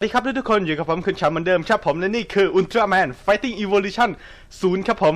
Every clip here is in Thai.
สวัสดีครับทุกๆคนอยู่กับผมคุณชาเหมือนเดิมครับผมและนี่คือ Ultraman Fighting Evolution 0 ครับผม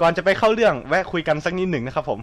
ก่อนจะไปเข้าเรื่องแวะคุยกันสักนิดหนึ่งนะครับผม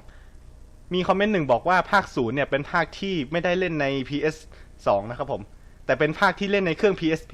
มีคอมเมนต์หนึ่งบอกว่าภาคศูนย์เนี่ยเป็นภาคที่ไม่ได้เล่นใน PS 2 นะครับผม แต่เป็นภาคที่เล่นในเครื่อง PSP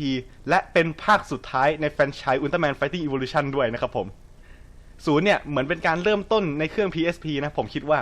และเป็นภาคสุดท้ายในแฟรนไชส์ Ultraman Fighting Evolution ด้วยนะครับผมศูนย์เนี่ยเหมือนเป็นการเริ่มต้นในเครื่อง PSP นะผมคิดว่า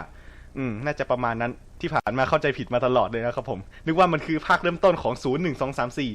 อืม น่าจะประมาณนั้นที่ผ่านมาเข้าใจผิดมาตลอดเลยนะครับผม นึกว่ามันคือภาคเริ่มต้นของศูนย์หนึ่งสองสามสี่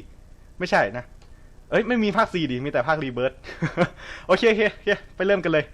ไม่ใช่นะ เอ้ย ไม่มีภาคสี่ดิ มีแต่ภาครีเบิร์โอเคโอเคโอเคไปเริ่มกันเลย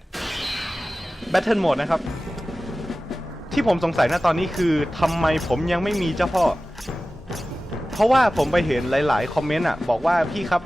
Battle Mode นะครับ ที่ผมสงสัยณตอนนี้คือทำไมผมยังไม่มีเจ้าพ่อ เพราะว่าผมไปเห็นหลาย ๆ คอมเมนต์อะ บอกว่าพี่ครับ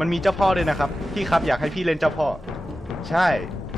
มันมีเจ้าพ่อด้วยนะครับ พี่ครับอยากให้พี่เล่นเจ้าพ่อ ใช่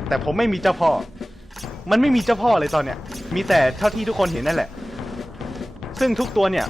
แต่ผมไม่มีเจ้าพ่อ มันไม่มีเจ้าพ่อเลยตอนเนี้ย มีแต่เท่าที่ทุกคนเห็นนั่นแหละ ซึ่งทุกตัวเนี่ย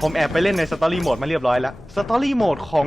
ผมแอบไปเล่นในสตอรี่โหมดมาเรียบร้อยแล้วสตอรี่โหมดของ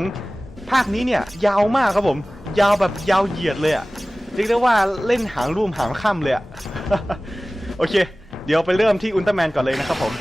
ภาคนี้เนี่ย ยาวมากครับผม ยาวแบบยาวเหยียดเลยอะเรียกได้ว่าเล่นหางรุ่มหางค่ำเลยอะ โอเค เดี๋ยวไปเริ่มที่อุลตร้าแมนก่อนเลยนะครับผม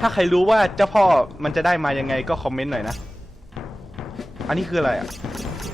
ถ้าใครรู้ว่าเจ้าพ่อมันจะได้มายังไงก็คอมเมนต์หน่อยนะ อันนี้คืออะไรอะ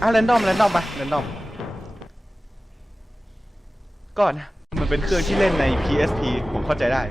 อะแรนดอมแรนดอมไปแรนดอม ก่อนนะ มันเป็นเครื่องที่เล่นใน PSP ผมเข้าใจได้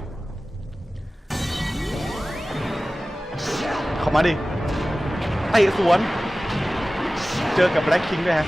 เข้ามาดิไอ้สวน เจอกับ Black King ด้วยฮะ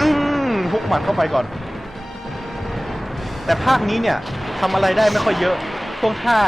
อืมฮุกหมัดเข้าไปก่อน แต่ภาคนี้เนี่ยทำอะไรได้ไม่ค่อยเยอะพวกท่า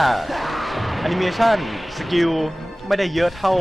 แอนิเมชันสกิลไม่ได้เยอะเท่า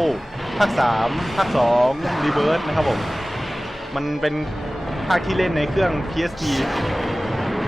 ภาค 3 ภาค 2 รีเบิร์นะครับผม มันเป็น ภาคที่เล่นในเครื่อง PSP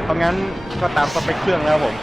เพราะงั้นก็ตามสเปคเครื่องแล้วผม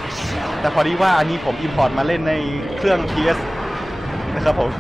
แต่พอดีว่าอันนี้ผมอิมพอร์ตมาเล่นในเครื่อง PS นะครับผม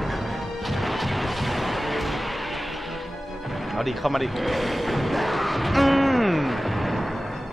เอาดิเข้ามาดิ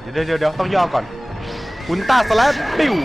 เดี๋ยวเดี๋ยวเดี๋ยวต้องย่อก่อนอุนตาสลัดปิว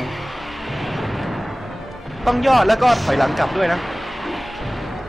ต้องย่อแล้วก็ถอยหลังกลับด้วยนะ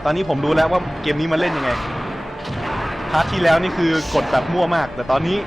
ตอนนี้ผมรู้แล้วว่าเกมนี้มันเล่นยังไงาร์ทที่แล้วนี่คือกดแบบมั่วมาก แต่ตอนนี้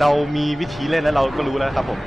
เรามีวิธีเล่นแล้วเราก็รู้แล้วครับผม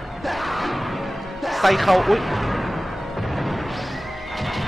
ใส่เขาอุ๊ย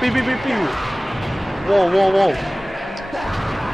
ปิ้วปิ้วปิ้วปิ้วโว้วโว้วโว้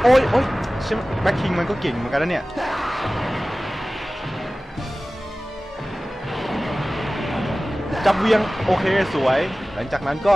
โอ้ยโอ้ยใช่ไหมแบ็คคิงมันก็เก่งเหมือนกันนะเนี่ยจับเวียงโอเคสวย หลังจากนั้นก็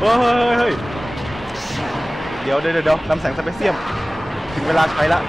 เฮ้ยเฮ้ย เดี๋ยวเดี๋ยวเดี๋ยวลำแสงสเปเซียม ถึงเวลาใช้ละ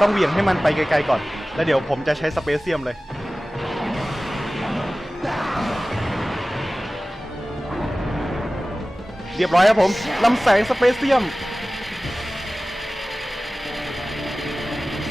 ต้องเหวี่ยงให้มันไปไกลๆก่อน แล้วเดี๋ยวผมจะใช้สเปเซียมเลย เรียบร้อยครับผมลำแสงสเปเซียม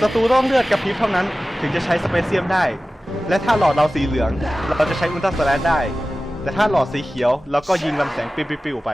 ศัตรูต้องเลือดกับพริบเท่านั้น ถึงจะใช้สเปเซียมได้ และถ้าหลอดเราสีเหลือง เราจะใช้อุลตร้าสแลนได้ แต่ถ้าหลอดสีเขียวเราก็ยิงลำแสงปิ้วๆไป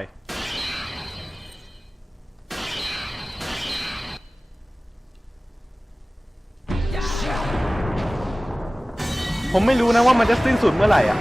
ผมไม่รู้นะว่ามันจะสิ้นสุดเมื่อไหร่อะ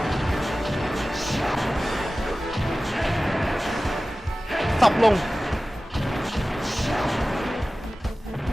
สับลง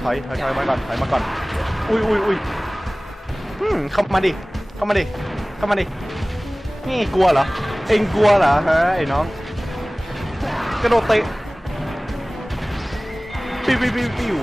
ถอย ถอยถอยมาก่อน ถอยมาก่อน อุ้ยอุ้ยอุ้ยอืมเข้ามาดิ เข้ามาดิ เข้ามาดิ นี่กลัวเหรอ เองกลัวเหรอฮะไอ้น้อง กระโดดเตะปิวปิวปิวปิว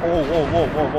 โอ้โหโอ้โหโอ้โห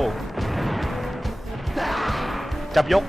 จับยก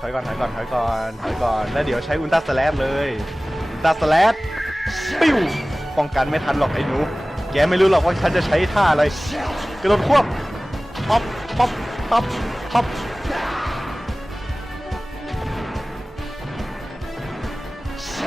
ถอยก่อน ถอยก่อน ถอยก่อน ถอยก่อน แล้วเดี๋ยวใช้อุลตร้าสแลดเลยอุลตร้าสแลดปิ้วป้องกันไม่ทันหรอกไอ้หนู แกไม่รู้หรอกว่าฉันจะใช้ท่าอะไร กระโดดควบ ป๊อปป๊อปป๊อป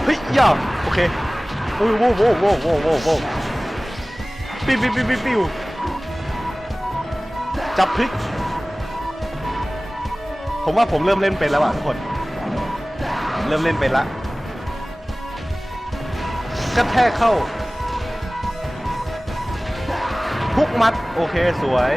เฮ้ยย่าโอเคโอ้ยโว้โว้โว้โว้โว้โว้ปิ้วปิ้วปิ้วปิ้วปิ้วจับพลิก ผมว่าผมเริ่มเล่นเป็นแล้วอะทุกคน เริ่มเล่นเป็นละกระแทกเข้าพุกมัด โอเคสวย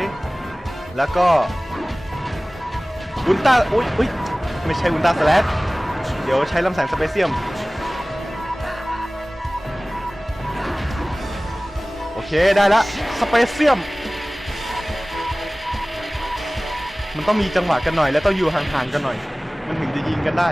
แล้วก็ อุลตร้าอุ้ยอุ้ยไม่ใช่อุลตร้าสแลดเดี๋ยวใช้ลำแสงสเปเซียม โอเคได้ละสเปเซียม มันต้องมีจังหวะกันหน่อย และต้องอยู่ห่างๆกันหน่อย มันถึงจะยิงกันได้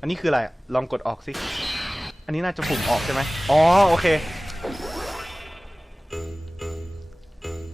อันนี้คืออะไรลองกดออกสิ อันนี้น่าจะปุ่มออกใช่ไหมอ๋อโอเค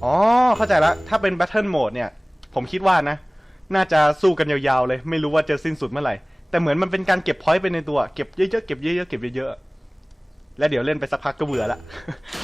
อ๋อเข้าใจละถ้าเป็น Battle Mode เนี่ย ผมคิดว่านะ น่าจะสู้กันยาวๆเลย ไม่รู้ว่าจะสิ้นสุดเมื่อไหร่ แต่เหมือนมันเป็นการเก็บพอยต์ไปในตัว เก็บเยอะๆเก็บเยอะๆเก็บเยอะๆ แล้วเดี๋ยวเล่นไปสักพักก็เบื่อละ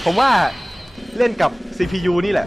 ผมว่าเล่นกับ CPU นี่แหละ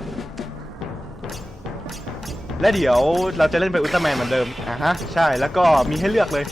และเดี๋ยวเราจะเล่นไปอุลตร้าแมนเหมือนเดิมอะฮะ ใช่ แล้วก็มีให้เลือกเลย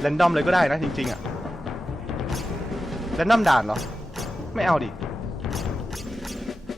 แรนดอมเลยก็ได้นะจริงๆอะ แรนดอมด่านเหรอ ไม่เอาดิ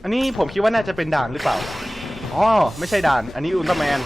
อันนี้ผมคิดว่าน่าจะเป็นด่านหรือเปล่า อ๋อ ไม่ใช่ด่าน อันนี้อุลตร้าแมน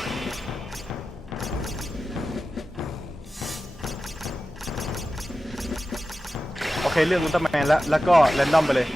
โอเคเลือกอุลตร้าแมนแล้ว แล้วก็แรนดอมไปเลย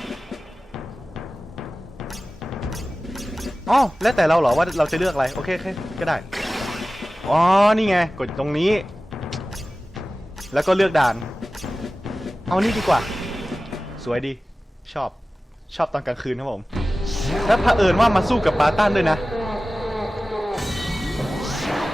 อ๋อ แล้วแต่เราเหรอว่าเราจะเลือกอะไร โอเคโอเคก็ได้ อ๋อ นี่ไง กดตรงนี้ แล้วก็เลือกด่าน เอานี่ดีกว่า สวยดี ชอบ ชอบตอนกลางคืนครับผม แล้วเผอิญว่ามาสู้กับปาตันด้วยนะ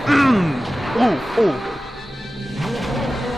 อืมอู้อู้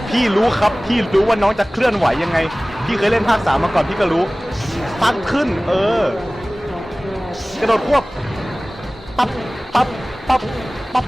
พี่รู้ครับ พี่รู้ว่าน้องจะเคลื่อนไหวยังไง พี่เคยเล่นภาคสามมาก่อนพี่ก็รู้ฟัดขึ้น เออ กระโดดควบ ปั๊บ ปั๊บ ปั๊บ ปั๊บ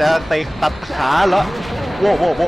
จะเตะตัดขาเหรอโว้โว้โว้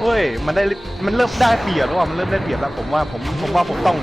เฮ้ย มันได้ มันเริ่มได้เปรียบแล้วว่ะ มันเริ่มได้เปรียบแล้วผมว่าผมผมว่าผมต้อง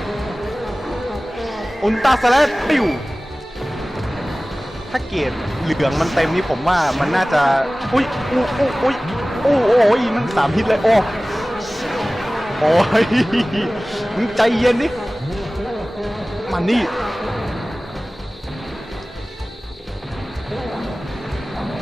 อุลตราสแลปปิว ถ้าเกรดเหลืองมันเต็มนี่ผมว่ามันน่าจะ อุ้ยอุ้ยอุ้ยอุ้ยโอ้โอ้ยมันสามฮิตเลยโอ้โอ้ยมึงใจเย็นดิมันนี่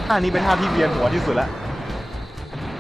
ท่านี้เป็นท่าที่เวียนหัวที่สุดละ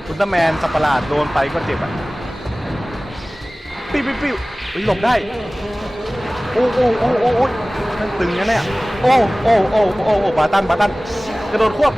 อุลตร้าแมนสัตว์ประหลาดโดนไปก็เจ็บอะปิ้วปิ้วปิ้วเฮ้ยหลบได้ โอ้โอ้โอ้โอ้โอ้ยมันตึงนะเนี่ยโอ้โอ้โอ้โอ้โอ้บาตันบาตันกระโดดควบ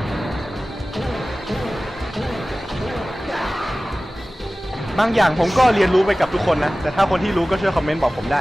บางอย่างผมก็เรียนรู้ไปกับทุกคนนะ แต่ถ้าคนที่รู้ก็ช่วยคอมเมนต์บอกผมได้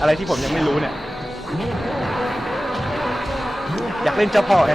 อะไรที่ผมยังไม่รู้เนี่ย อยากเล่นเจ้าพ่อไง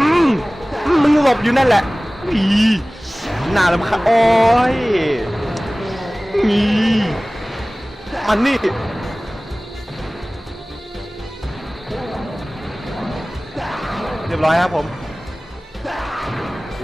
อืม มึงหลบอยู่นั่นแหละอีน่าลำคาญโอ้ยอีมันนี่เรียบร้อยครับผม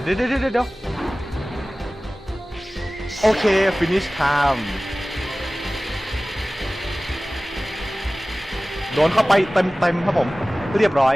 เดี๋ยวเดี๋ยวเดี๋ยวโอเค finish time โดนเข้าไปเต็มเต็มๆครับผม เรียบร้อย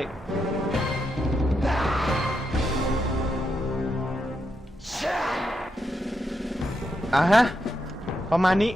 อะฮะ ประมาณนี้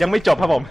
ยังไม่จบครับผม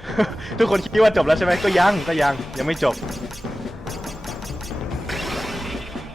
ทุกคนคิดว่าจบแล้วใช่ไหมก็ยังก็ยังยังไม่จบ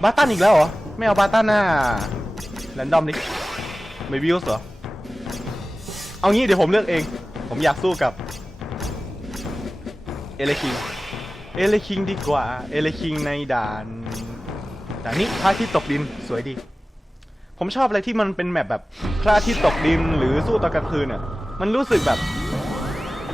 บาตันอีกแล้วเหรอ ไม่เอาบาตันน่ะแรนดอมดิไม่วิวส์เหรอ เอางี้เดี๋ยวผมเลือกเอง ผมอยากสู้กับ เอเลคิง เอเลคิงดีกว่า เอเลคิงในด่าน ด่านนี้พระอาทิตย์ตกดินสวยดี ผมชอบอะไรที่มันเป็นแมปแบบพระอาทิตย์ตกดินหรือสู้ตอนกลางคืนเนี่ยมันรู้สึกแบบ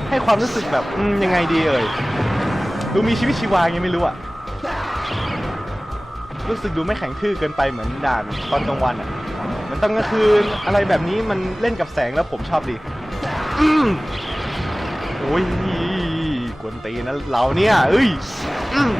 ให้ความรู้สึกแบบอืมยังไงดีเอ่ยดูมีชีวิตชีวาไงไม่รู้อะรู้สึกดูไม่แข็งทื่อเกินไปเหมือนด่านตอนกลางวันอะมันตอนกลางคืนอะไรแบบนี้มันเล่นกับแสงแล้วผมชอบดี อืมโอ้ยกวนตีนนะเราเนี่ยเอ้ยอืม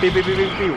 ปิวปิวปิวปิวปิว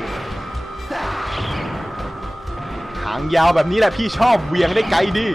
างยาวแบบนี้แหละพี่ชอบเวียงได้ไกลดี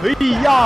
เฮ้ยย่า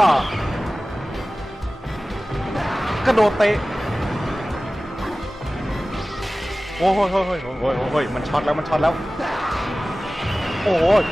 กระโดดเตะ โอ้ยโอ้ยโอ้ยโอ้ยโอ้โอ้ยมันช็อตแล้วมันช็อตแล้ว โอ้ย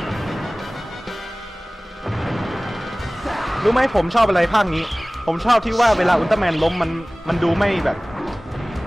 รู้ไหมผมชอบอะไรภาคนี้ ผมชอบที่ว่าเวลาอุลตร้าแมนล้มมันมันดูไม่แบบ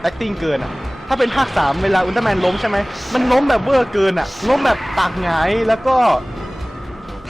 acting เกินอะ ถ้าเป็นภาคสามเวลาอุลตร้าแมนล้มใช่ไหม มันล้มแบบเวอร์เกินอะ ล้มแบบปากหงายแล้วก็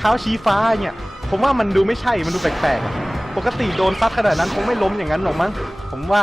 ท้าชี้ฟ้าเนี่ย ผมว่ามันดูไม่ใช่มันดูแปลกๆ ปกติโดนซัดขนาดนั้นคงไม่ล้มอย่างนั้นหรอกมั้ง ผมว่า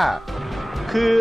คือ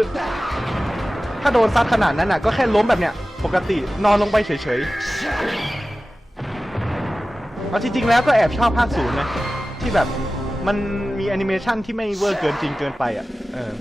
ถ้าโดนซัดขนาดนั้นน่ะ ก็แค่ล้มแบบเนี้ย ปกตินอนลงไปเฉยๆเอาจริงๆแล้วก็แอบชอบภาคศูนย์นะที่แบบมันมีแอนิเมชันที่ไม่เวอร์เกินจริงเกินไปอะเออ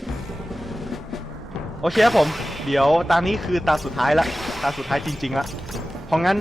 โอเคครับผม เดี๋ยวตานี้คือตาสุดท้ายละ ตาสุดท้ายจริงๆละเพราะงั้น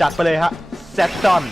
จัดไปเลยฮะ แซดดอน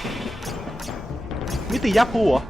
มิติยับพูเหรอ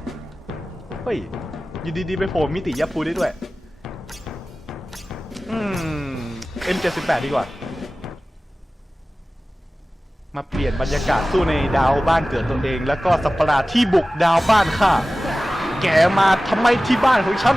เฮ้ย อยู่ดีๆไปโผล่มิติยับพูได้ด้วย อืม M78 ดีกว่า มาเปลี่ยนบรรยากาศสู้ในดาวบ้านเกิดตัวเอง แล้วก็สัประหลาที่บุกดาวบ้านข้าแกมาทำไมที่บ้านของฉัน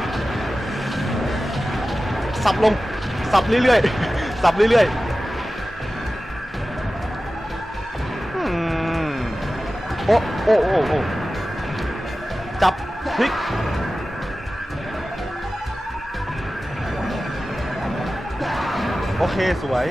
สับลง สับเรื่อยๆ สับเรื่อยๆ โอ้โอ้โอ้โอ้จับพลิกโอเค สวย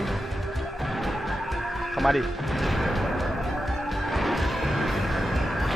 เข้ามาดิ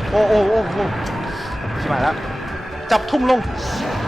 โอ้โอ้โอ้โอ้ชิบหายแล้ว จับทุ่มลง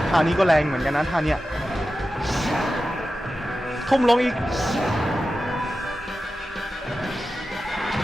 ท่านี้ก็แรงเหมือนกันนะท่าเนี้ยทุ่มลงอีก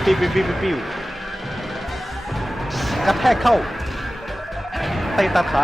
ปิวปิวปิวปิวปิว กระแทกเข้าเตะตัดขา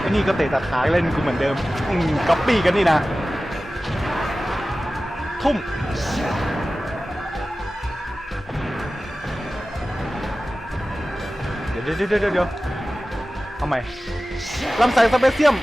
ไอ้นี่ก็เตะตัดขาเล่นกูเหมือนเดิมอืมก๊อปปี้กันนี่นะทุ่มเดี๋ยวเดี๋ยวเดี๋ยวเดี๋ยวเอาใหม่ลำไส้สเปเซียม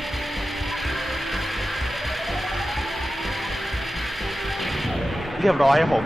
เรียบร้อยครับผม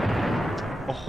โอ้โห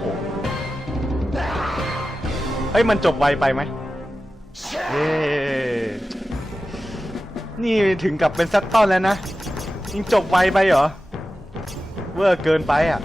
เฮ้ยมันจบไวไปไหมเย้นี่ถึงกับเป็นซัตตอนแล้วนะยิงจบไวไปเหรอ เวอร์เกินไปอะ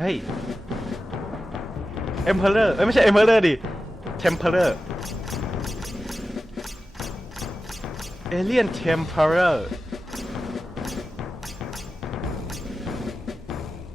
เฮ้ยเอ็มเพลเลอร์เอ้ยไม่ใช่เอ็มเพลเลอร์ดิเทมเพลเลอร์เอเลียนเทมเพลเลอร์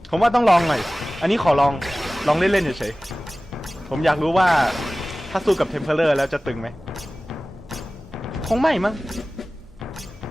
ผมว่าต้องลองหน่อย อันนี้ขอลอง ลองเล่นๆเฉยๆ ผมอยากรู้ว่าถ้าสู้กับเทมเพลเลอร์แล้วจะตึงไหม คงไม่มั้ง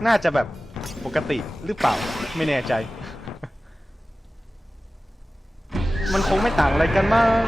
น่าจะแบบปกติหรือเปล่า ไม่แน่ใจ มันคงไม่ต่างอะไรกันมั้ง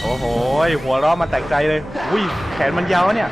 โอ้โห หัวร้อมาแตกใจเลย อุ้ย แขนมันยาวเนี่ย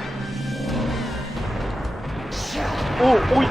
อู้อุ้ย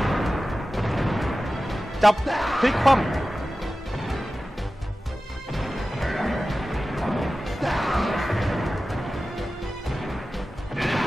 จับพลิกคว่ำ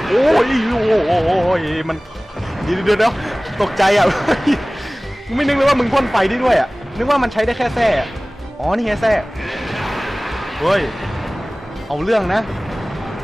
โอ้ยโอ้ยมันเดี๋ยวเดี๋ยวเดี๋ยวตกใจอะไม่นึกเลยว่ามึงพ่นไฟได้ด้วยอะนึกว่ามันใช้ได้แค่แส้อ๋อนี่แค่แส้เฮ้ยเอาเรื่องนะ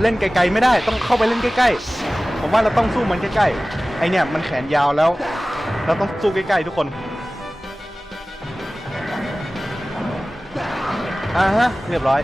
เล่นไกลๆไม่ได้ต้องเข้าไปเล่นใกล้ๆผมว่าเราต้องสู้มันใกล้ๆไอเนี่ยมันแขนยาวแล้ว เราต้องสู้ใกล้ๆทุกคนอ่าฮะเรียบร้อย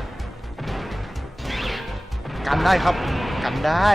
กันได้ครับ กันได้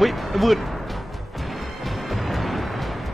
วิวืด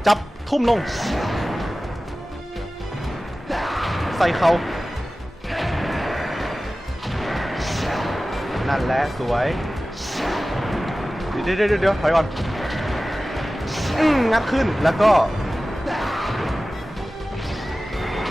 จับทุ่มลง ใส่เขา นั่นแหละสวย เดี๋ยวเดี๋ยวเดี๋ยวเดี๋ยวถอยก่อนอืมงัดขึ้นแล้วก็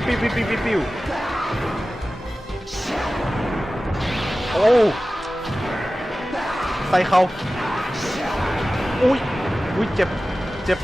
ปิวปิวปิวปิวปวโอ้ ใส่เขา อุ้ยอุ้ยเจ็บเจ็บ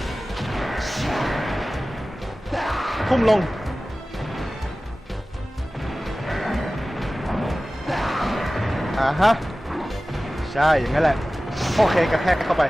ทุ่มลง อ่าฮะ ใช่ อย่างนั้นแหละ โอเค กระแทกเข้าไป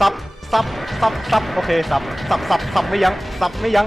ซับ ซับ ซับ ซับ โอเค ซับ ซับ ซับ ซับ ไม่ยั้ง ซับ ไม่ยั้ง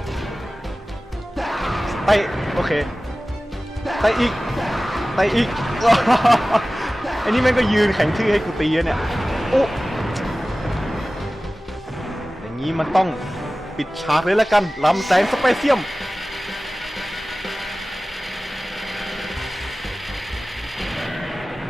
เตะโอเคเตะอีกเตะอีกอ้นี่แม่งก็ยืนแข็งชื่อให้กูตีอะเนี่ย นี้มันต้องปิดฉากเลยละกันลำแสงสเปเซียม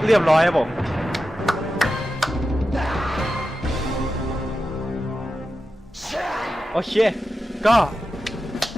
เรียบร้อยครับผมโอเค ก็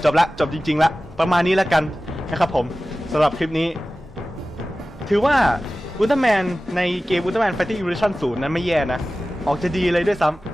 จบละจบจริง ๆละประมาณนี้ล้วกันนะครับผมสำหรับคลิปนี้ ถือว่าอุลตร้าแมนในเกมอุลตร้าแมน Fighting Evolution 0นั้นไม่แย่นะ ออกจะดีเลยด้วยซ้ำ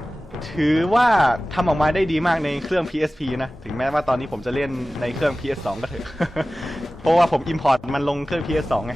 ถือว่าทำออกมาได้ดีมากในเครื่อง PSP นะ ถึงแม้ว่าตอนนี้ผมจะเล่นในเครื่อง PS2 ก็เถอะ เพราะว่าผม import มันลงเครื่อง PS2 ไง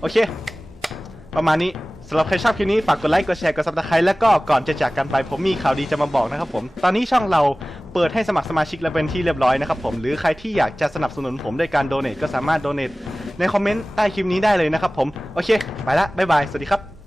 โอเค ประมาณนี้สำหรับใครชอบคลิปนี้ฝากกดไลค์ กดแชร์ กดซับสไครต์แล้วก็ก่อนจะจากกันไปผมมีข่าวดีจะมาบอกนะครับผม ตอนนี้ช่องเราเปิดให้สมัครสมาชิกแล้วเป็นที่เรียบร้อยนะครับผม หรือใครที่อยากจะสนับสนุนผมด้วยการโดเน a ก็สามารถโดเน a ในคอมเมนต์ใต้คลิปนี้ได้เลยนะครับผม โอเค ไปละ บ๊ายบาย สวัสดีครับ